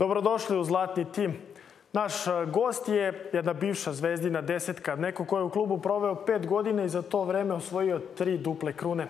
Dobrodošli u Zlatni tim. Naš e, gost je jedna bivša zvezdina desetka, neko ko je u klubu proveo pet godina i za to vreme osvojio tri duple krune.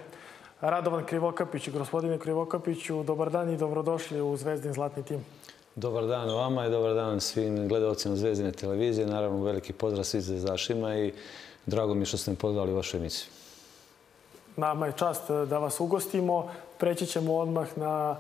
Radovan Krivokapić, gospodine Krivokapiću, dobar dan i dobrodošli u Zvezdin Zlatni tim. Dobar dan vama i dobar dan svim gledalcima Zvezdine televizije. Naravno, veliki pozdrav svih zvezdašima i drago mi je što ste me pozvali u vašu emisiju. Nama je čast da vas ugostimo. Preći ćemo odmah na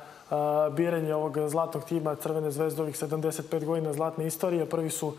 biranje ovog zlatnog tima Crvene zvezde ovih 75 godina zlatne istorije. Prvi su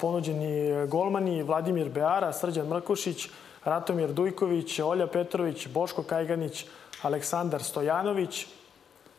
ponuđeni golmani Vladimir Beara, Srđan Mrkušić, Ratomir Dujković, Olja Petrović, Boško Kajganić, Aleksandar Stojanović,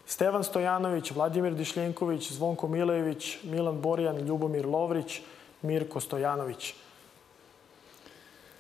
Stevan Stojanović, Vladimir Dišljenković, Zvonko Milejević, Milan Borjan, Ljubomir Lovrić, Mirko Stojanović.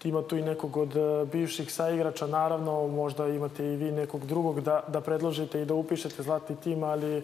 Ima tu i nekog od e, bivših saigrača, naravno, možda imate i vi nekog drugog da, da predložite i da upišete zlatni tim, ali...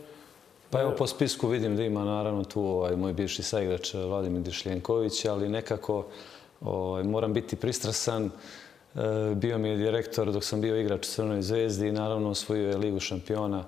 Pa evo, po spisku vidim da ima naravno tu ovaj, moj bivši saigrač e, Vladimir Dišljenković, ali nekako ovaj, moram biti pristrasan. E, bio mi je direktor dok sam bio igrač Crnoj zvezdi i naravno osvojio je Ligu šampiona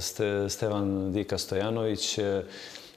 Ste, Stevan Dika Stojanović.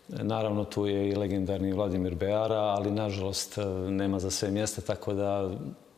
Naravno, tu je i legendarni Vladimir Beara, ali nažalost nema za sve mjesta, tako da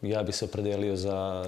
ja bi se opredelio za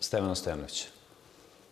Stevana Stojanovića.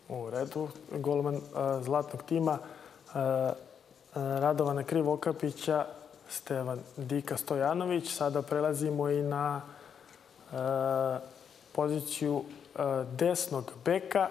U redu. Golman zlatnog tima Radovana Krivokapića, Stevan Dika Stojanović. Sada prelazimo i na poziciju desnog beka.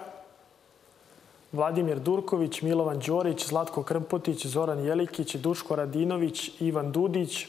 Vladimir Durković, Milovan Đorić, Zlatko Krmpotić, Zoran Jelikić, Duško Radinović, Ivan Dudić,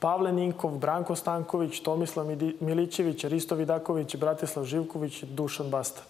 Pavle Ninkov, Branko Stanković, Tomislav Milićević, Risto Vidaković, Bratislav Živković, Dušan Basta.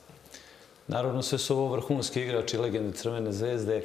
Naravno, sve su ovo vrhunski igrači, legende Crvene zvezde,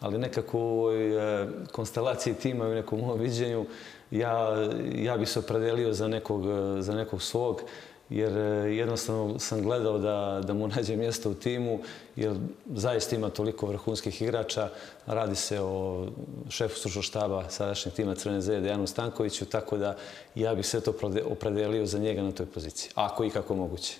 ali nekako u ovoj e, konstelaciji tima i u nekom mojom viđenju ja, ja bi se opredelio za nekog, e, za nekog svog jer e, jednostavno sam gledao da, da mu nađe mjesto u timu, jer zaista ima toliko vrhunskih igrača. Radi se o šefu stručnog štaba sadašnjeg tima Crvene zvezde Dejanu Stankoviću, tako da ja bih sve to opredelio za njega na toj poziciji, ako i kako moguće.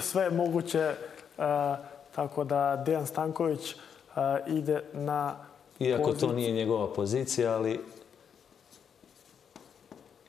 Sve je moguće, e, tako da Dejan Stanković e, ide na Iako to nije njegova pozicija, ali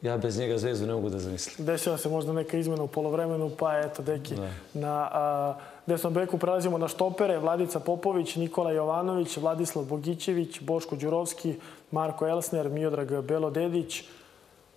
ja bez njega zvezdu ne mogu da zamislim. Desila se možda neka izmena u polovremenu, pa eto, deki. Da. Na a, desnom beku prelazimo na štopere, Vladica Popović, Nikola Jovanović, Vladislav Bogićević, Boško Đurovski, Marko Elsner, Miodrag Belodedić,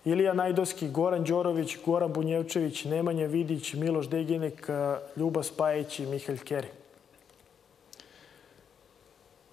Ilija Najdoski, Goran Đorović, Goran Bunjevčević, Nemanja Vidić, Miloš Deginek, Ljuba Spajić i Mihaljl Keri.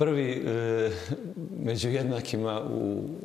Prvi e, među jednakima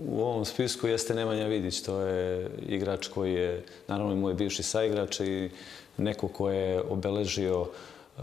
u, ovom spisku jeste Nemanja Vidić. To je igrač koji je, naravno, i moj bivši saigrač i neko ko je obeležio e,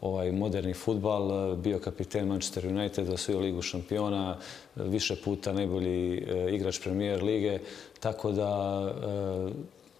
ovaj moderni futbal, bio kapiten Manchester United, osvojio ligu šampiona, više puta najbolji e, igrač premijer lige. Tako da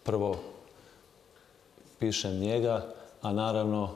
prvo pišem njega, a naravno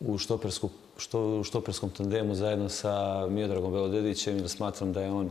u štopersku što, u štoperskom tandemu zajedno sa Miodragom Belodedićem, jer smatram da je on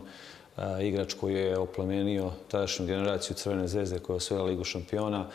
igrač koji je oplemenio tadašnju generaciju Crvene zvezde koja je osvojila Ligu šampiona.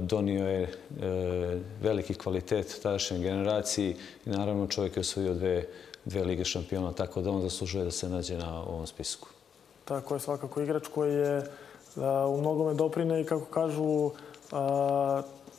Donio je e, veliki kvalitet tadašnje generaciji i naravno čovjek je osvojio dve, dve Lige šampiona, tako da on zaslužuje da se nađe na ovom spisku. Tako je svakako igrač koji je u mnogome doprine i kako kažu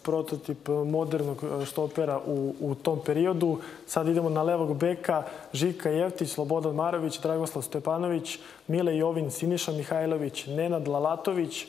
prototip modernog e, štopera u, u tom periodu. Sad idemo na levog beka, Žika Jevtić, Slobodan Marović, Dragoslav Stepanović, Mile Jovin, Siniša Mihajlović, Nenad Lalatović,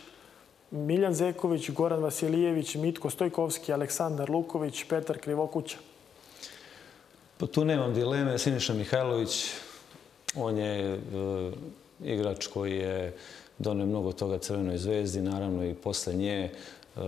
Miljan Zeković, Goran Vasilijević, Mitko Stojkovski, Aleksandar Luković, Petar Krivokuća. Pa tu nemam dileme. Siniša Mihajlović, on je e, igrač koji je donio mnogo toga Crvenoj zvezdi, naravno i posle nje. Eh,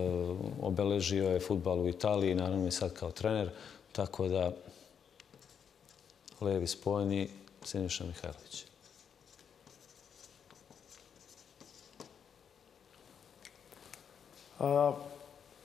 obeležio je futbal u Italiji, naravno i sad kao trener, tako da levi spojeni Siniša Mihajlović. Uh,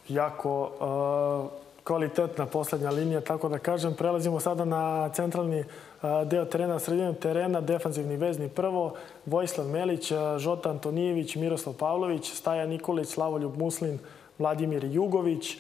jako uh, kvalitetna poslednja linija, tako da kažem. Prelazimo sada na centralni deo terena, sredinu terena, defanzivni vezni prvo, Vojislav Melić, Žota Antonijević, Miroslav Pavlović, Staja Nikolić, Slavoljub Muslin, Vladimir Jugović,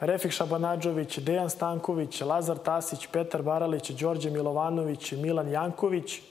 Refik Šabanadžović, Dejan Stanković, Lazar Tasić, Petar Baralić, Đorđe Milovanović, Milan Janković.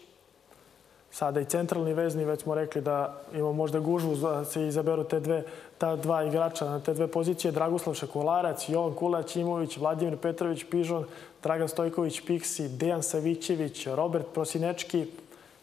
Sada i centralni vezni, već smo rekli da ima možda gužvu da se izaberu te dve, ta dva igrača na te dve pozicije. Dragoslav Šekolarac, Jovan Kulać Imović, Vladimir Petrović Pižon, Dragan Stojković Piksi, Dejan Savićević, Robert Prosinečki,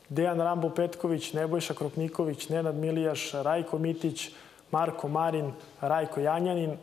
Dejan Rambo Petković, Nebojša Krupniković, Nenad Milijaš, Rajko Mitić, Marko Marin, Rajko Janjanin,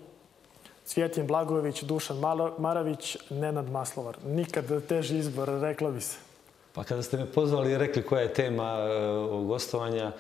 Cvjetin Blagojević, Dušan Maravić, Nenad Maslovar. Nikad teži izbor, rekla bi se. Pa kada ste me pozvali i rekli koja je tema uh, gostovanja,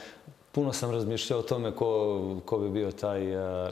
puno sam razmišljao o tome ko, ko bi bio taj uh,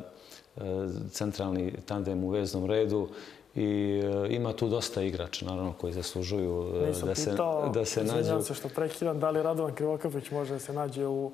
centralni tandem u veznom redu i uh, ima tu dosta igrača, naravno, koji zaslužuju Nisam da se, pitao, da se nađu. Nisam se što prekidam, da li Radovan Krivokapić može da se nađe u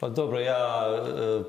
Pa dobro, ja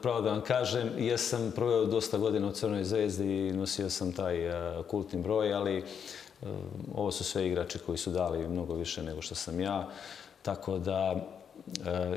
pravo da vam kažem, jesam proveo dosta godina u Crnoj zvezdi i nosio sam taj kultni broj, ali ovo su sve igrači koji su dali mnogo više nego što sam ja. Tako da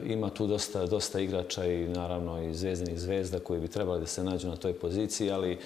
ima tu dosta, dosta igrača i naravno i zvezdinih zvezda koji bi trebali da se nađu na toj poziciji, ali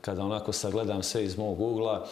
kada onako sagledam sve iz mog ugla,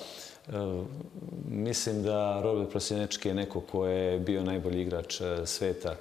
mislim da Robert Prosinečki je neko ko je bio najbolji igrač sveta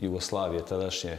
Jugoslavije tadašnje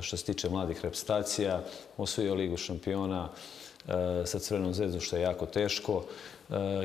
što se tiče mladih reprezentacija, osvojio ligu šampiona sa Crvenom zvezdom što je jako teško.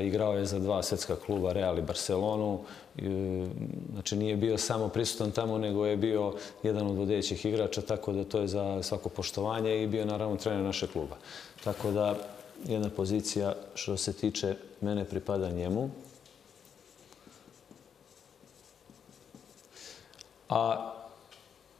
Igrao je za dva svetska kluba Real i Barcelonu. Znači nije bio samo prisutan tamo, nego je bio jedan od vodećih igrača, tako da to je za svako poštovanje i bio naravno trener naše kluba. Tako da jedna pozicija što se tiče mene pripada njemu. a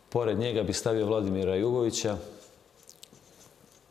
pored njega bi stavio Vladimira Jugovića.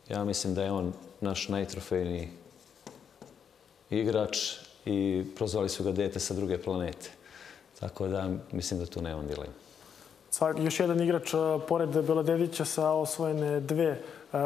Ja mislim da je on naš najtrofejniji igrač i prozvali su ga dete sa druge planete. Tako da mislim da tu nemam dilema. Još jedan igrač pored Belodedića sa osvojene dve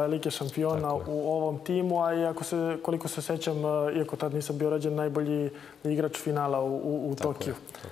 Lige šampiona u ovom timu, a iako se, koliko se sećam, iako tad nisam bio rađen, najbolji igrač finala u, u, u Tokiju. Tokiju.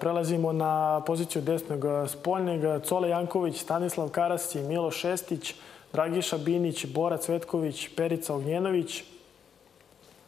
Prelazimo na poziciju desnog spoljnjeg. Cole Janković, Stanislav Karasi, Milo Šestić, Dragiša Binić, Bora Cvetković, Perica Ognjenović,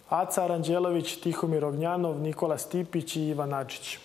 Aca Aranđelović, Tihomir Ognjanov, Nikola Stipić i Ivan Adžić.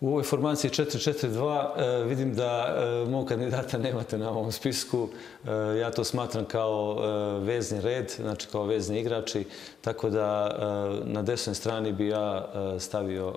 U ovoj formaciji 4-4-2 e, vidim da e, mog kandidata nemate na ovom spisku. E, ja to smatram kao vezni red, znači kao vezni igrači. Tako da na desnoj strani bi ja stavio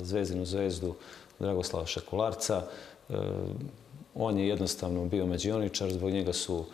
zvezdinu zvezdu Dragoslava Šekularca. On je jednostavno bio međioničar, zbog njega su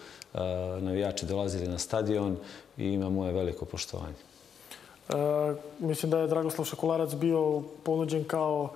navijači dolazili na stadion i ima moje veliko poštovanje. mislim da je Dragoslav Šekularac bio ponuđen kao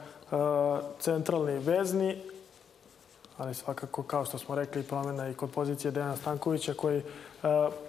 centralni vezni, ali svakako, kao što smo rekli, promjena i kod pozicije Dejana Stankovića koji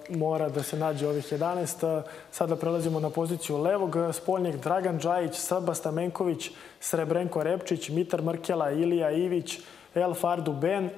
mora da se nađe ovih 11. Sada prelazimo na poziciju levog spoljnjeg Dragan Džajić, Srba Stamenković, Srebrenko Repčić, Mitar Mrkela, Ilija Ivić, El Fardu Ben,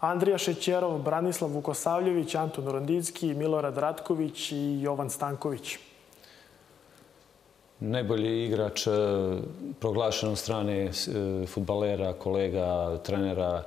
Andrija Šećerov, Branislav Vukosavljević, Anton Rondinski, Milorad Ratković i Jovan Stanković najbolji igrač e, proglašen od strane e, futbalera, kolega, trenera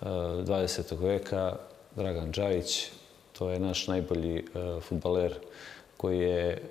20. E, veka, Dragan Džajić. To je naš najbolji futbaler koji je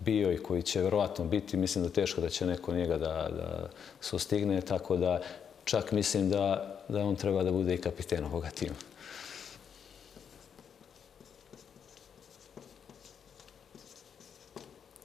bio i koji će verovatno biti. Mislim da teško da će neko njega da, da sustigne, tako da čak mislim da, da on treba da bude i kapiten ovoga tima.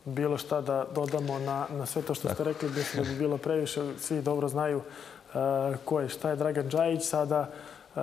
bilo šta da dodamo na, na sve to što ste rekli, mislim da bi bilo previše. Svi dobro znaju uh, ko je, šta je Dragan Džajić. Sada uh,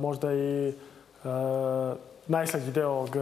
možda i uh, najslađi deo ovog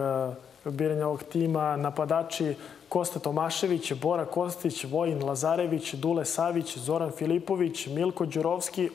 biranja ovog tima, napadači Kosta Tomašević, Bora Kostić, Vojin Lazarević, Dule Savić, Zoran Filipović, Milko Đurovski,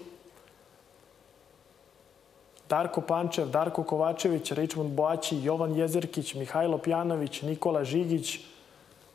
Darko Pančev, Darko Kovačević, Ričmond Boaći, Jovan Jezerkić, Mihajlo Pjanović, Nikola Žigić,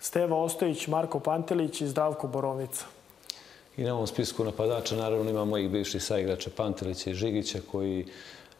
Steva Ostojić, Marko Pantelić i Zdravko Borovnica. I na ovom spisku napadača naravno ima mojih bivših saigrača Pantelića i Žigića koji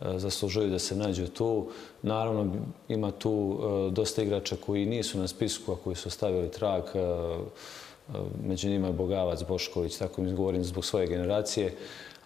zaslužuju da se nađu tu. Naravno, ima tu e, dosta igrača koji nisu na spisku, a koji su stavili trag. E, među njima je Bogavac, Bošković, tako mi govorim zbog svoje generacije.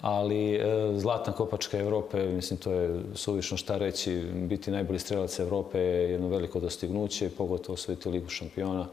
ali e, zlatna kopačka Evrope, mislim, to je suvišno šta reći, biti najbolji strelac Evrope je jedno veliko dostignuće, pogotovo osvojiti ligu šampiona.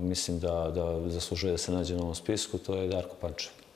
Mislim da, da zaslužuje da se nađe na ovom spisku, to je Darko Pančev.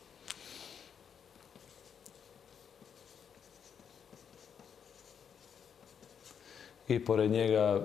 I pored njega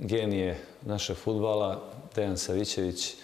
genije naše futbala, Dejan Savićević, e,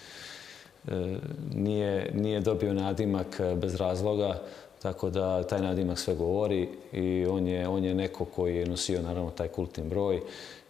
nije, nije dobio nadimak bez razloga. Tako da taj nadimak sve govori i on je, on je neko koji je nosio naravno taj kultni broj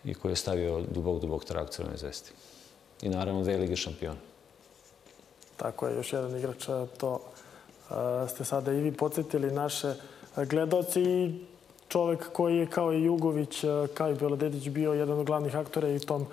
i koji je stavio dubog, dubog trak Crvenoj zvezdi. I naravno dve lige šampiona. Tako je, još jedan igrač, to ste sada i vi podsjetili naše gledalci i čovek koji je kao i Jugović, kao i Belodedić bio jedan od glavnih aktora i tom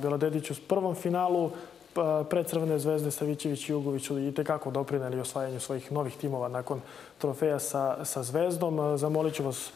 Belodediću s prvom finalu Pa, pred Crvene zvezde Savićević i Jugović i tekako doprineli osvajanju svojih novih timova nakon trofeja sa, sa Zvezdom. Zamolit ću vas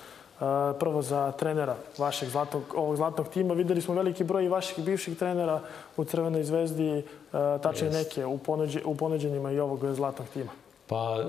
prvo za trenera vašeg zlatnog, ovog zlatnog tima. Videli smo veliki broj i vaših bivših trenera u Crvenoj zvezdi, tačnije neke u, ponuđe, u ponuđenjima i ovog zlatnog tima. Pa,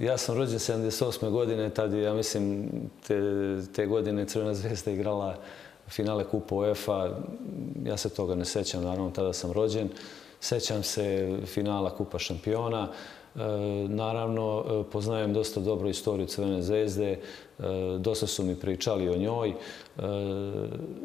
e, ja sam rođen 78. godine, tad ja mislim te, te godine Crvena zvezda igrala finale Kupa UEFA. Ja se toga ne sećam, naravno, tada sam rođen. Sećam se finala Kupa šampiona. E, naravno, e, poznajem dosta dobro istoriju Crvene zvezde. Dosta su mi pričali o njoj.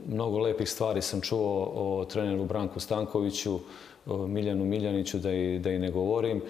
Mnogo lepih stvari sam čuo o treneru Branku Stankoviću, Miljanu Miljaniću, da i, da i ne govorim.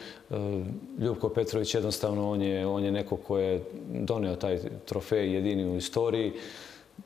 Ljubko Petrović jednostavno, on je, on je neko ko je doneo taj trofej jedini u istoriji.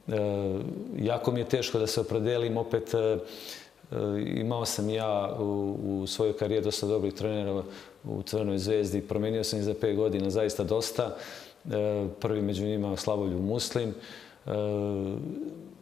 E, jako mi je teško da se opredelim. Opet, e, e, imao sam ja u, svojoj karijeri dosta dobrih trenera u Crvenoj zvezdi. Promenio sam ih za pet godina zaista dosta. Prvi među njima Slavoljub Muslim.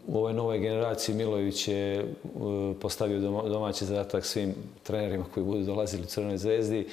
U ovoj novoj generaciji Milović je postavio domaći zadatak svim trenerima koji budu dolazili u Crvenoj zvezdi.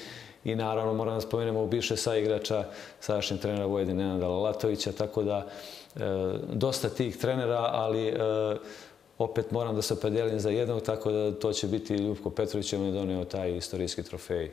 I naravno moram da spomenemo bivše saigrača, sadašnjeg trenera Vojedine Nenada Lalatovića, tako da E, dosta tih trenera, ali e, opet moram da se opredelim za jednog, tako da to će biti Ljubko Petrović, on je donio taj istorijski trofej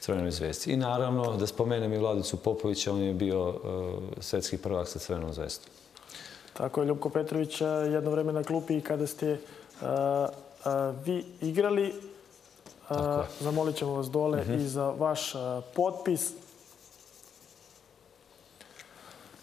Crvenoj zvezdi. I naravno, da spomenem i Vladicu Popovića, on je bio e, svetski prvak sa Crvenom zvezdom. Tako je, Ljubko Petrović jedno vreme na klupi i kada ste vi igrali, zamolit ćemo vas dole mhm. i za vaš potpis.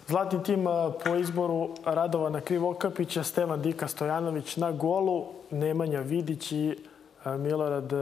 Zlatni tim po izboru Radovana Krivokapića, Stevan Dika Stojanović na golu, Nemanja Vidić i Milorad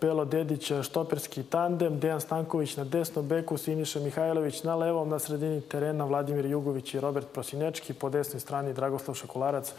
Belo Dedić, štoperski tandem, Dejan Stanković na desnom beku, Siniša Mihajlović na levom, na sredini terena Vladimir Jugović i Robert Prosinečki, po desnoj strani Dragoslav Šakolarac,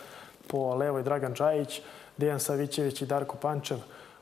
po levoj Dragan Džajić, Dejan Savićević i Darko Pančev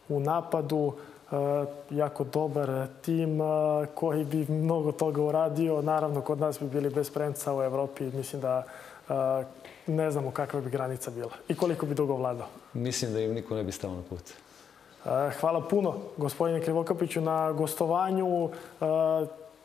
u napadu. E, jako dobar tim koji bi mnogo toga uradio. Naravno, kod nas bi bili bez premca u Evropi. Mislim da ne znamo kakva bi granica bila i koliko bi dugo vladao. Mislim da im niko ne bi stao na put. Hvala puno, gospodine Krivokapiću, na gostovanju.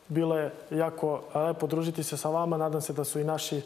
Bilo je jako lepo družiti se sa vama. Nadam se da su i naši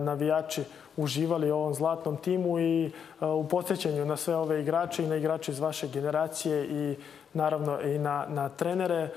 navijači uživali u ovom zlatnom timu i u podsjećanju na sve ove igrače i na igrače iz vaše generacije i naravno i na, na trenere.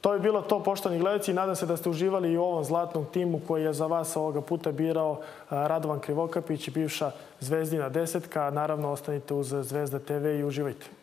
To je bilo to, poštovani gledalci, i nadam se da ste uživali i u ovom zlatnom timu koji je za vas ovoga puta birao Radovan Krivokapić, bivša Zvezdina desetka. Naravno, ostanite uz Zvezda TV i uživajte.